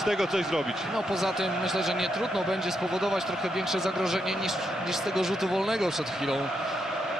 z tego coś zrobić. No poza tym myślę, że nie trudno będzie spowodować trochę większe zagrożenie niż, niż z tego rzutu wolnego przed chwilą.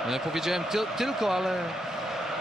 E, Powiedziałem ty, tylko, ale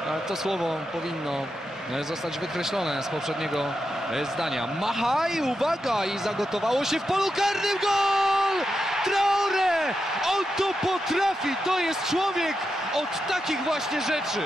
ale to słowo powinno e, zostać wykreślone z poprzedniego e, zdania. Machaj, uwaga! I zagotowało się w polu karnym gol! Traore! On to potrafi! To jest człowiek od takich właśnie rzeczy!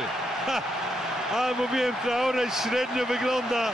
A mówiłem, Traore średnio wygląda.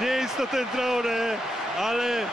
Nie jest to ten Traore, ale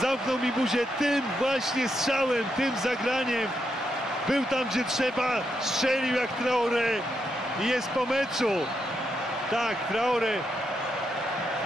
zamknął mi buzię tym właśnie strzałem, tym zagraniem. Był tam, gdzie trzeba, strzelił jak Traore i jest po meczu. Tak, Traore,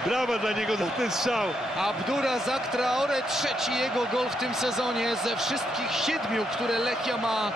brawa dla niego za ten strzał. Abdurazak Traore, trzeci jego gol w tym sezonie ze wszystkich siedmiu, które Lechia ma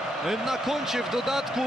na koncie. W dodatku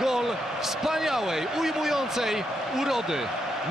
gol wspaniałej, ujmującej urody.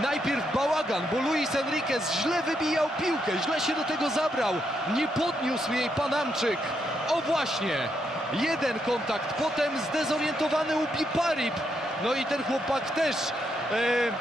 Najpierw bałagan, bo Luis Enriquez źle wybijał piłkę, źle się do tego zabrał. Nie podniósł jej Panamczyk. O właśnie, jeden kontakt, potem zdezorientowany Ubi Parib. No i ten chłopak też e,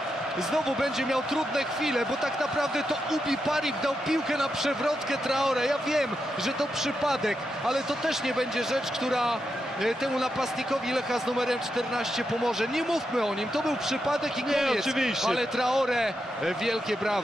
znowu będzie miał trudne chwile, bo tak naprawdę to Ubi Parib dał piłkę na przewrotkę Traore. Ja wiem, że to przypadek, ale to też nie będzie rzecz, która e, temu napastnikowi Lecha z numerem 14 pomoże. Nie mówmy o nim, to był przypadek i Nie, koniec. oczywiście. Ale Traore, e, wielkie brawo.